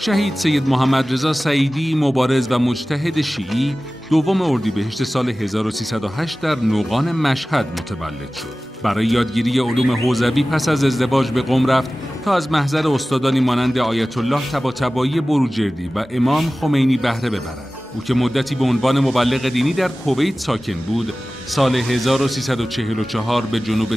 شهید سید محمد رضا سعیدی مبارز و مجتهد شیعی دوم اردیبهشت سال 1308 در نوقان مشهد متولد شد. برای یادگیری علوم حوزوی پس از ازدواج به قم رفت تا از محضر استادانی مانند آیت الله طباطبایی بروجردی و امام خمینی بهره ببرد. او که مدتی به عنوان مبلغ دینی در کویت ساکن بود، سال 1344 به جنوب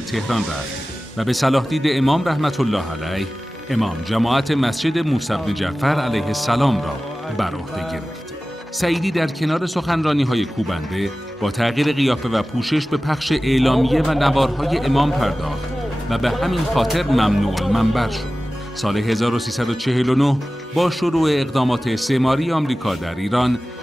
تهران رفت و به صلاح دید امام رحمت الله علیه امام جماعت مسجد موسی بن جعفر علیه السلام را بر عهده گرفت. سعیدی در کنار سخنرانی های کوبنده با تغییر قیافه و پوشش به پخش اعلامیه و نوارهای امام پرداخت و به همین خاطر ممنوع المنبر شد. سال 1349 با شروع اقدامات استعماری آمریکا در ایران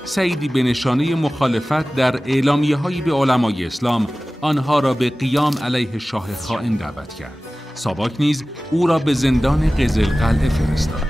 سعیدی به نشانه مخالفت در اعلامیه هایی به علمای اسلام آنها را به قیام علیه شاه خائن دعوت کرد. ساواک نیز او را به زندان قزل قلعه فرستاد.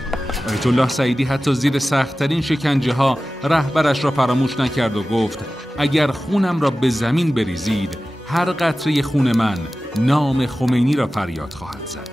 آیت الله سعیدی حتی زیر سختترین شکنجه ها رهبرش را فراموش نکرد و گفت اگر خونم را به زمین بریزید هر قطره خون من نام خمینی را فریاد خواهد زد.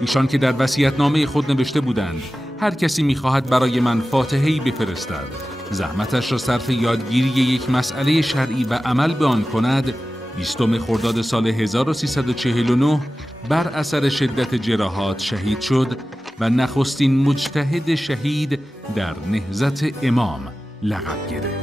ایشان که در وصیت‌نامه خود نوشته بودند هر کسی می‌خواهد برای من فاتحه‌ای بفرستد زحمتش را صرف یادگیری یک مسئله شرعی و عمل به آن کند بیستم خرداد سال 1349 بر اثر شدت جراحات شهید شد و نخستین مجتهد شهید در نهزت امام لقب گرفت.